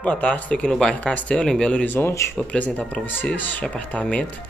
Boa tarde, estou aqui no bairro Castelo, em Belo Horizonte. Vou apresentar para vocês este apartamento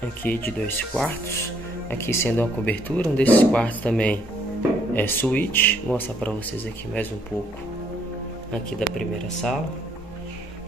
aqui de dois quartos. Aqui sendo uma cobertura, um desses quartos também é suíte. Vou mostrar para vocês aqui mais um pouco aqui da primeira sala.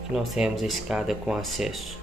Aqui nós temos a escada com acesso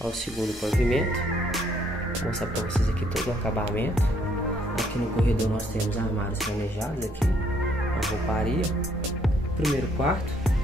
ao segundo pavimento. Vou mostrar para vocês aqui todo o acabamento. Aqui no corredor nós temos armários planejados aqui, a rouparia. Primeiro quarto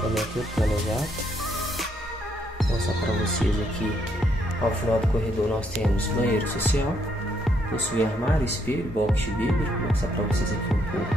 também tudo planejado. Vou mostrar para vocês aqui, ao final do corredor nós temos banheiro social, possui armário, espelho, box de vidro, vou mostrar para vocês aqui um pouco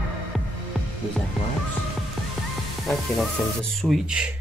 dos armários. Aqui nós temos a suíte,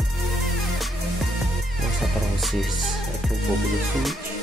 vou mostrar para vocês aqui um pouco da suíte.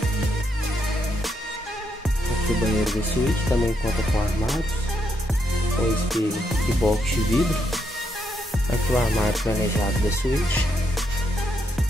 Aqui o banheiro da suíte também conta com armários, com espelho e box de vidro. Aqui o armário planejado da suíte.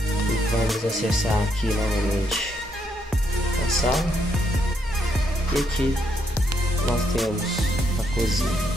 E vamos acessar aqui novamente a sala. E aqui nós temos a cozinha.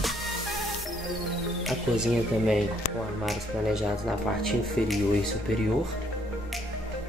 A cozinha também com armários planejados na parte inferior e superior.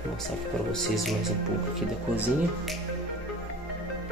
Vou mostrar aqui para vocês mais um pouco aqui da cozinha.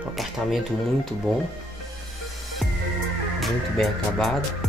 Um apartamento muito bom. Muito bem acabado.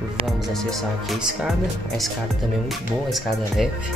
Vamos acessar aqui a escada. A escada também é muito boa, a escada é leve.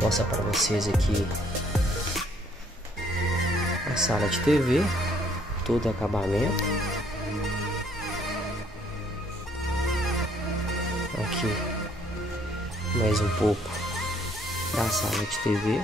Mostra para vocês aqui a sala de TV, todo acabamento. Aqui mais um pouco da sala de TV.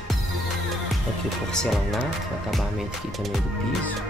Aqui o porcelanato, o acabamento aqui também do piso.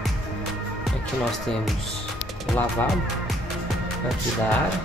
Aqui nós temos o lavabo aqui da área.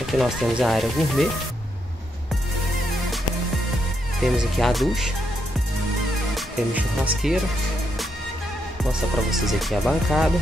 Aqui nós temos a área gourmet. Temos aqui a ducha. Temos churrasqueira. Mostrar para vocês aqui a bancada.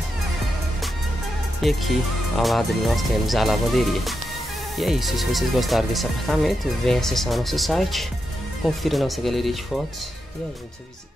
E aqui ao lado nós temos a lavanderia. E é isso, se vocês gostaram desse apartamento, venha acessar nosso site, confira nossa galeria de fotos e a gente visita.